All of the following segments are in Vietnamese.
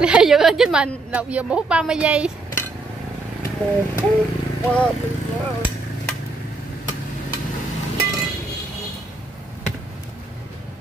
Lê dựa lên chính mình Đọc vừa 1 phút 30 giây.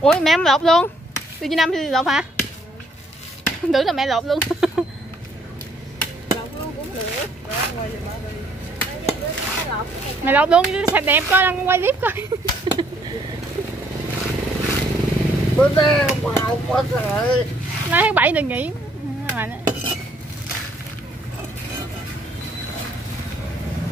Ủa mẹ em lột luôn. Tôi chỉ năm thì lột hả? Tưởng là mẹ lột luôn. Mày lột luôn chứ sạch đẹp coi đang quay clip coi. Bữa nay không có sợ Nói tháng 7 đừng nghỉ Mà nó-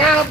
Nam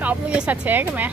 Cột nó vô sạch sẽ cái mẹ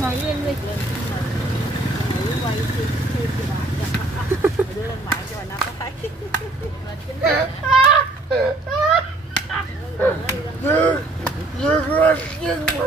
Ngồi lên đi. Dương Dương lên Dương mà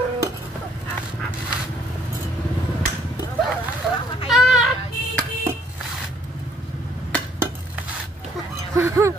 Như có không,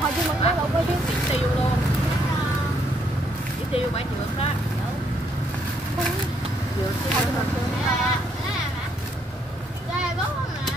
thôi chứ mình có lột coi chứ tiêu luôn chỉ tiêu bả trượt đó trượt chứ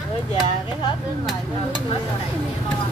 nó già cái hết đến hết rồi đầy nè con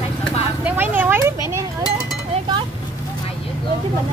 thấy sợ Đang quay nè, quay mẹ nè Ở đây, ở đây coi mày giữ Đưa chứ mình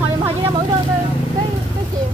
Hồi hồi chứ ra mũi thôi tới tới tới chiều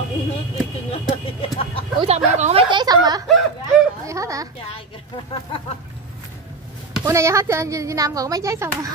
uống nước đi cưng ơi. Ủa sao mẹ còn mấy trái xong hả? Vậy hết hả? trai kìa Ủa này giờ hết trên Việt Nam còn mấy trái xong hả?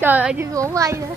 Trời ơi, chị cũng quay nữa.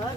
Rồi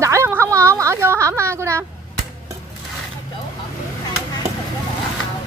Đổi không? Không không ở vô hổm ha cô Nam chỗ họ biết hai tháng rồi có bỏ vào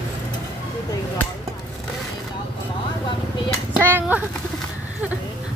tiêu tiền rồi mà tiêu tiền rồi còn bỏ qua bên kia Sang quá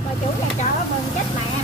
mà chủ nhà chợ mừng chết mẹ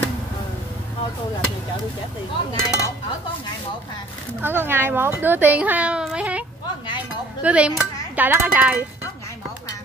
thôi tôi làm gì chợ tôi trả tiền có ngày một ở có ngày một hà Ở có ngày một đưa tiền ha mấy tháng có ngày một Đưa tiền tháng. trời đất ơi trời. Có ngày một hà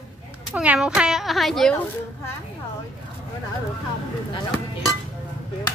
Có ngày một hai hai triệu.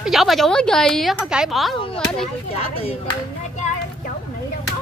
Cái chỗ bà chủ nó kỳ á, thôi kệ bỏ luôn rồi đi. Trả tiền. Tiền nó chơi chỗ nị đâu có.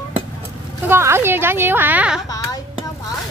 Tụi con ở nhiêu trả nhiêu hả?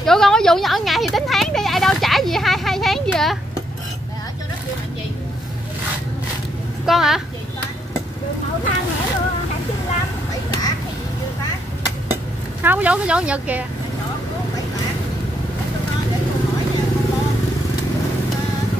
Chỗ con có dụ như ở ngày thì tính tháng đi, ai đâu trả gì hai hai tháng gì à? để ở cho đất riêng làm gì? Con hả? gì ta đường mẫu thang hẻ luôn hẻm chín lăm bảy lạ hay gì chưa ta Không, có chỗ cái chỗ Nhật kìa chỗ có bảy lạ để tôi nói để tôi hỏi nha con lo tôi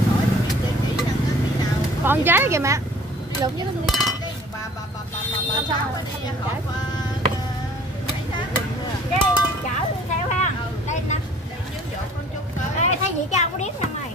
hỏi địa chỉ rằng nó khi nào Còn trái kìa mẹ Lục với nó đi cái bà cái chở theo ha đây nè con thấy gì cao có điếc năm mày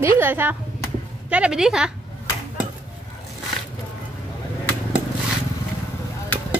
Điếc rồi sao? Trái này bị điếc hả?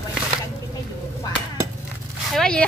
quay canh cái cái vườn của bà Thì có gì thấy rồi quá trời vượt lên đếm mình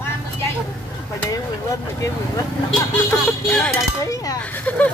ba mươi mày đeo quyền linh mày kêu quyền linh cái này đăng ký nha tôi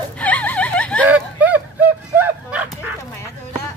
đăng ký cho mẹ tôi đó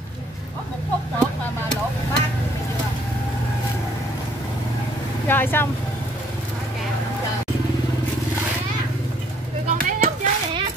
có một phút một mà mà lộn ba Rồi xong Tụi con thấy nóc chơi nè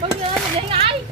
Bao nhiêu mình đi ngay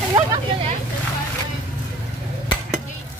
Thằng rớt nóc chơi nè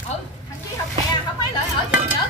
ừ thằng chí học hè không mấy lợi ở trường nữa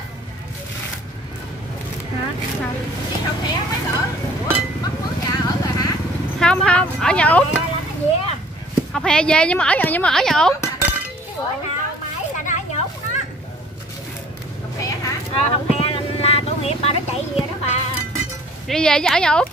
Hả? Không chí học hè không mấy lợi ủa mất mướn nhà ở rồi hả Không không, ở nhà Út. Học hè về nhưng mà ở nhà nhưng mà ở nhà Út. Cái bữa nào mà ấy là nó ở nhốt nó học hè hả à, không hè là, là tội nghiệp bà nó chạy về đó bà. Đi về chứ ở nhà Út.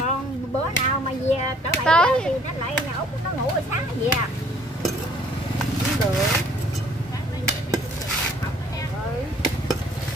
Còn bữa nào mà về trở lại Tới. thì nó lại nhà út nó ngủ rồi sáng nó về. À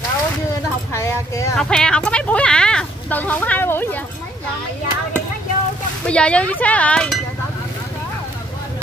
đâu như nó học hè kìa. Học hè học có mấy buổi hả? Tuần học có hai buổi vậy bây giờ vô đi xế rồi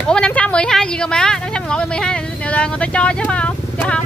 Ủa mà năm sau 12 gì rồi mẹ? Năm sau 11 12 này là người ta cho chứ phải không? Cho không?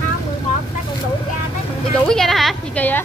hai 11 còn đuổi ra tới 12 Thì đuổi ra đó hả? Gì kỳ vậy?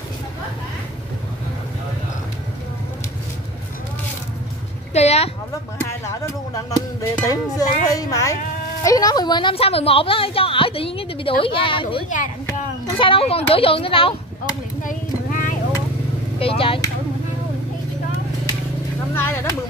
Kỳ vậy? lớp 12 là ở đó luôn đặng đặng địa điểm thi mày Ý nó 10 năm sau 11 đó cho ở tự nhiên cái bị đuổi ra. đuổi ra đặng cho Không sao đâu còn chữa trường nữa đâu. ôn luyện thi 12 ôn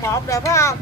một rồi phải không?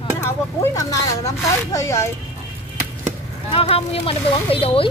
Nó học qua cuối năm nay là năm tới thi rồi. Không không nhưng mà nó vẫn bị đuổi.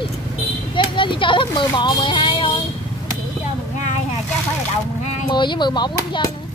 Cái nó chỉ cho lớp 11, 12 thôi. Chỉ cho 12 hà chứ không phải là đầu 12 10 với 11 không cho nữa.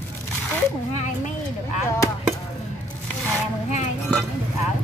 cuối 12 mới được ở. hè 12 mới được ở.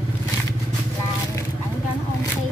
Là tặng cho nó ôn thi.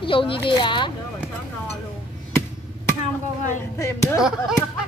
Ví dụ gì kìa? Ạ Đứa mà sớm no luôn. Không cô ơi. Thêm đứa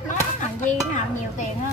nó thằng Di nó học nhiều tiền hơn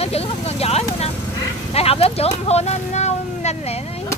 nó chữ không còn giỏi luôn đâu. Đại học lớp trưởng thôi nó nó nhanh lẹ nó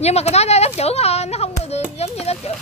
nhưng mà cái đó lớp trưởng nó không giống như lớp trưởng.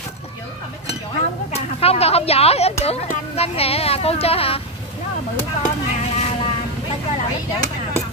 Không có học không còn không giỏi lớp trưởng nhanh lẹ là cô chơi hả? Nó là bự con mà là là ta chơi là lớp trưởng nào